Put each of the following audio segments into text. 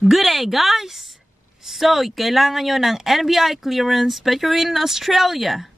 Good day, guys! So, kailangan nyo ng NBI clearance but you're in Australia.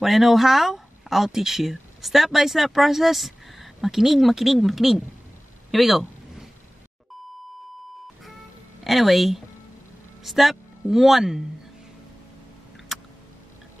Wanna know how? I'll teach you. Step-by-step process. Makinig, makinig, makinig. Here we go. Anyway, step 1.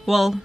Well,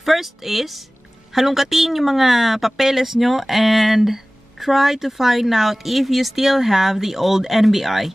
first is, halungkatin yung mga papeles nyo and try to find out if you still have the old NBI.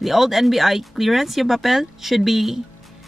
The old NBI clearance, yung papel, should be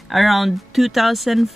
around 2014.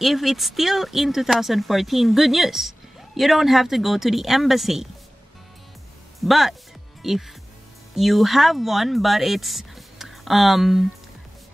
If it's still in 2014, good news. You don't have to go to the embassy. But if you have one, but it's um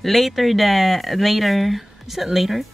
later the later is it later?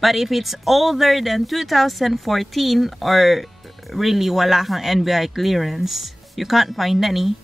But if it's older than 2014 or really wala kang NBI clearance, you can't find any,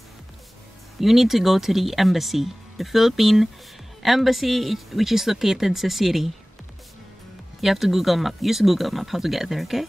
you need to go to the embassy. The Philippine embassy, which is located sa city. You have to Google Map. Use Google Map how to get there, okay?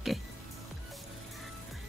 Okay.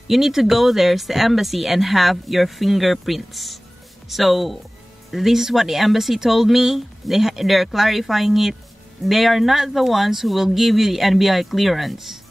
You need to go there the embassy and have your fingerprints. So, this is what the embassy told me. They they're clarifying it. They are not the ones who will give you the NBI clearance.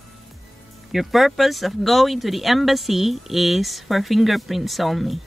Your purpose of going to the embassy is for fingerprints only.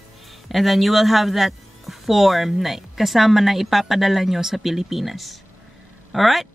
And then you will have that form na kasama na ipapadala nyo sa Pilipinas. Alright?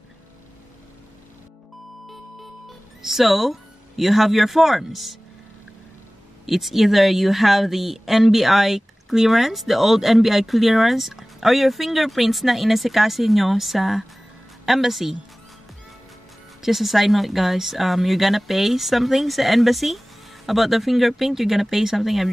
So, you have your forms. It's either you have the NBI clearance, the old NBI clearance, or your fingerprints na inasikasi nyo sa embassy. Just a side note, guys, um, you're gonna pay something sa embassy about the fingerprint. You're gonna pay something. I,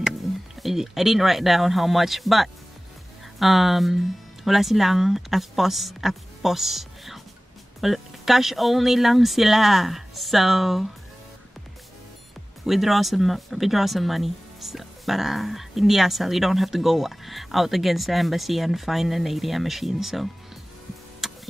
I didn't write down how much, but um, wala silang EFTPOS, EFTPOS. Cash only lang sila. So, withdraw some withdraw some money so, para hindi asal. You don't have to go out against the embassy and find an ATM machine. So,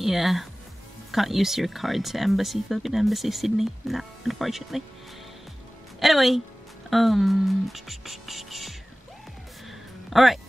yeah can't use your card to embassy, Philippine Embassy, Sydney. Not, unfortunately. Anyway, um, alright.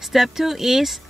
Step two is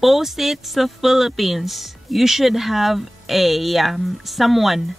post it to Philippines. You should have a um, someone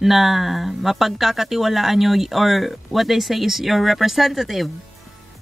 na mapagkakatiwalaan nyo or what they say is your representative.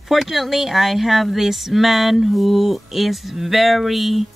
Fortunately, I have this man who is very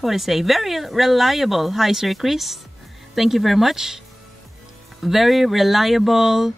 how I say, very reliable. Hi, Sir Chris. Thank you very much. Very reliable.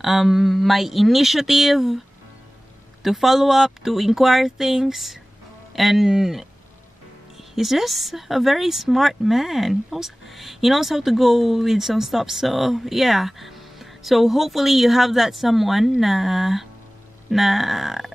Um, my initiative to follow up, to inquire things. And he's just a very smart man. He knows, he knows how to go with some stuff. So, yeah. So, hopefully you have that someone na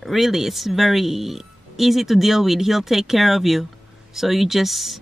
really it's very easy to deal with. He'll take care of you. So you just,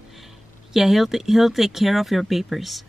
yeah, he'll, he'll take care of your papers.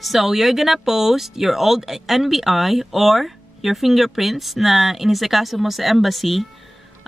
So you're gonna post your old NBI or your fingerprints na inisakaso mo sa embassy.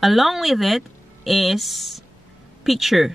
Along with it is picture.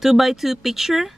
2 by 2 picture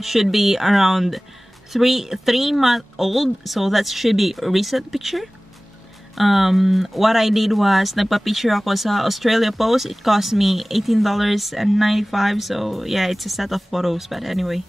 should be around 3 3 month old so that should be recent picture um, what I did was, nagpa-picture ako sa Australia Post. It cost me $18.95. So, yeah, it's a set of photos. But anyway,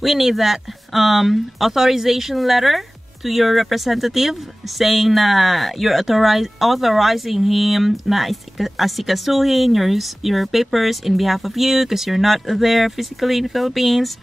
we need that. Um, authorization letter to your representative saying na you're authorize, authorizing him na asikasuhin your, your papers in behalf of you because you're not there physically in the Philippines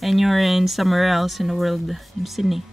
and you're in somewhere else in the world, in Sydney.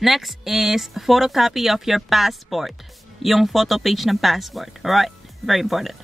Next is photocopy of your passport. Yung photo page ng passport. Alright? Very important.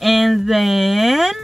And then...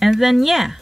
And then, yeah.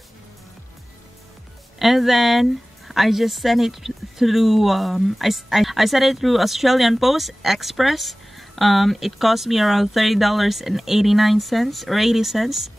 And then, I just sent it through, um, I, I, I sent it through Australian Post Express. Um, it cost me around $30.89 or 80 cents.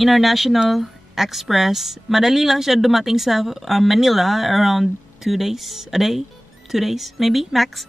International Express. Madali lang siya dumating sa um, Manila around 2 days, a day, 2 days maybe, max.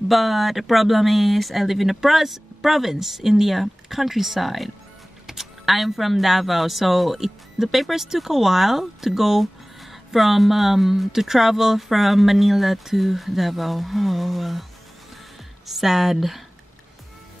But the problem is I live in a province in the uh, countryside. I'm from Davao, so it, the papers took a while to go from um, to travel from Manila to Davao. Oh well, sad.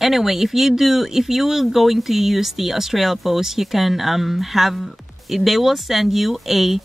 Anyway, if you do, if you will going to use the Australia Post, you can um, have. They will send you a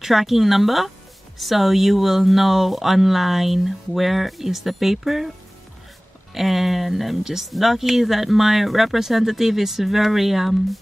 tracking number, so you will know online where is the paper. And I'm just lucky that my representative is very um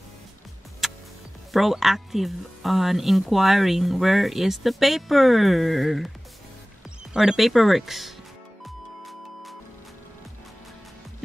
proactive on inquiring where is the paper or the paperworks.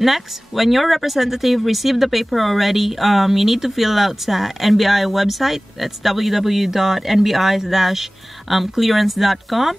Next, when your representative received the paper already, um, you need to fill out sa NBI website. That's www.nbi-clearance.com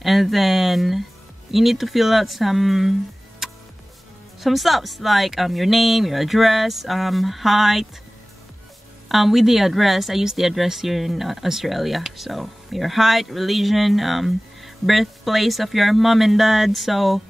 and then you need to fill out some some stuffs like um, your name, your address, um, height, um, with the address, I use the address here in uh, Australia. So your height, religion, um, birthplace of your mom and dad. So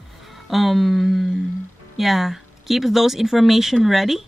um, yeah, keep those information ready.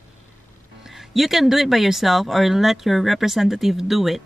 You can do it by yourself or let your representative do it.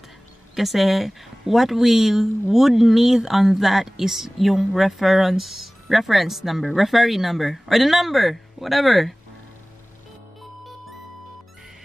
Kasi what we would need on that is yung reference reference number, referee number, or the number, whatever.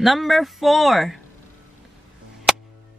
Number four,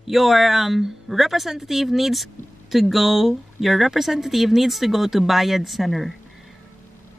your um, representative needs to go, your representative needs to go to Bayad Center.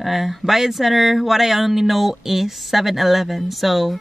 Uh, Bayad Center, what I only know is 7-Eleven. So,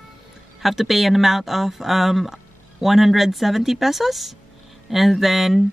have to pay an amount of um, 170 pesos. And then,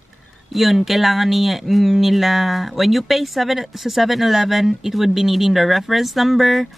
yun, kailangan niya, nila, when you pay 7, sa 7-Eleven, it would be needing the reference number,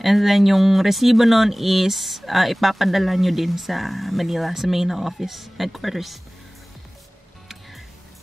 And then, yung resibo nun is uh, ipapadala nyo din sa Manila, sa main office, headquarters.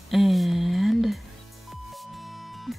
And,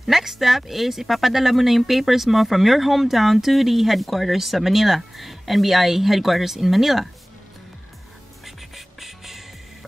next step is ipapadala mo na yung papers mo from your hometown to the headquarters sa Manila. NBI headquarters in Manila.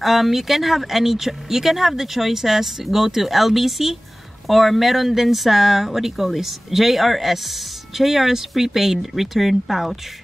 Um, you can have any, you can have the choices, go to LBC, or meron din sa, what do you call this? JRS JRS prepaid return pouch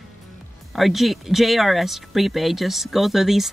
or G JRS prepaid just go to these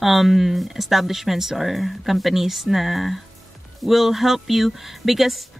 um, establishments or companies na will help you because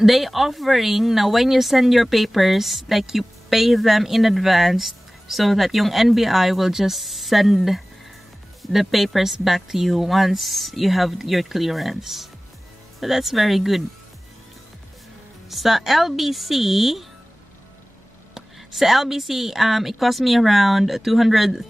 they offering now when you send your papers like you pay them in advance so that yung NBI will just send the papers back to you once you have your clearance so that's very good sa LBC Sa LBC, um, it cost me around 232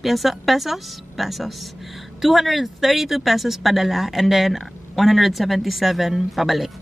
peso, pesos? Pesos. 232 pesos padala and then 177 pabalik.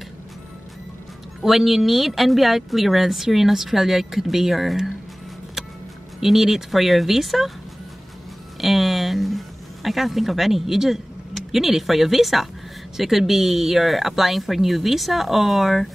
When you need NBI clearance here in Australia, it could be your... You need it for your visa. And I can't think of any. You just... You need it for your visa. So it could be you're applying for new visa or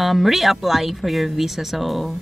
um, reapplying for your visa. So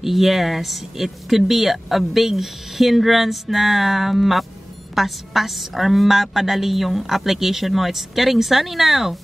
Yes, it could be a, a big hindrance na mapaspas or mapadali yung application mo. It's getting sunny now.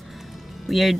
Weird.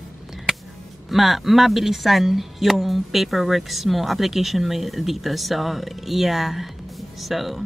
Ma mabilisan yung paperworks mo, application mo dito. So, yeah. So,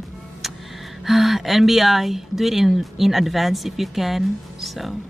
NBI, do it in, in advance if you can. So,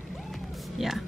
yeah.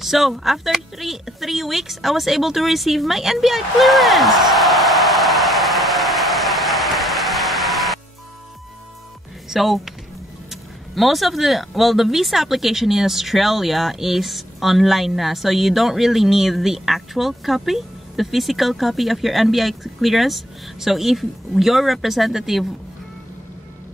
So, after three, three weeks, I was able to receive my NBI clearance. So, most of the, well, the visa application in Australia is online na. So, you don't really need the actual copy, the physical copy of your NBI clearance. So, if your representative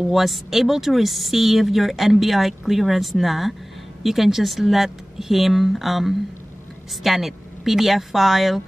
was able to receive your NBI clearance na, you can just let him um, scan it PDF file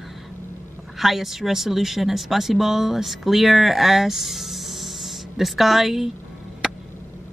highest resolution as possible as clear as the sky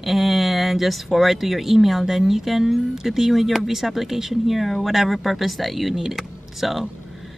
and just forward to your email then you can continue with your visa application here or whatever purpose that you need it. So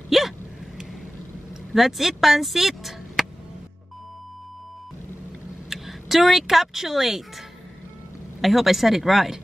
yeah. That's it pansit. To recapitulate I hope I said it right.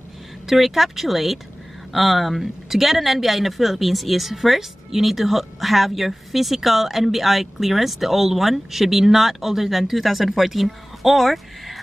To recapitulate um, to get an NBI in the Philippines is first, you need to have your physical NBI clearance, the old one, should be not older than 2014 or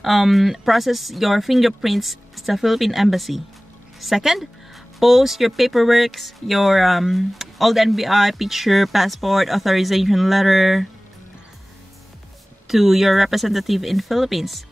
um, process your fingerprints sa Philippine Embassy. Second, post your paperwork, your um, old NBI picture, passport, authorization letter to your representative in Philippines.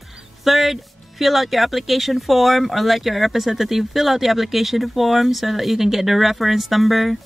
Third, fill out your application form or let your representative fill out the application form so that you can get the reference number.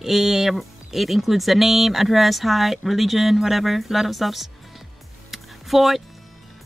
It, it includes the name, address, height, religion, whatever, a lot of stuffs. Fourth,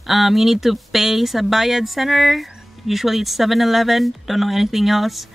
um, you need to pay sa Bayad Center. Usually it's 7-Eleven. Don't know anything else.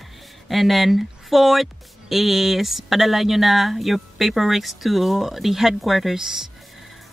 And then fourth is padala nyo na your paperwork to the headquarters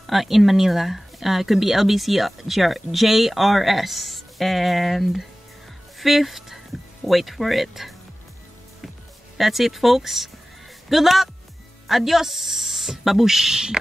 uh, in Manila. Uh, it could be LBC JRS. And fifth, wait for it. That's it, folks. Good luck! Adios! Babush!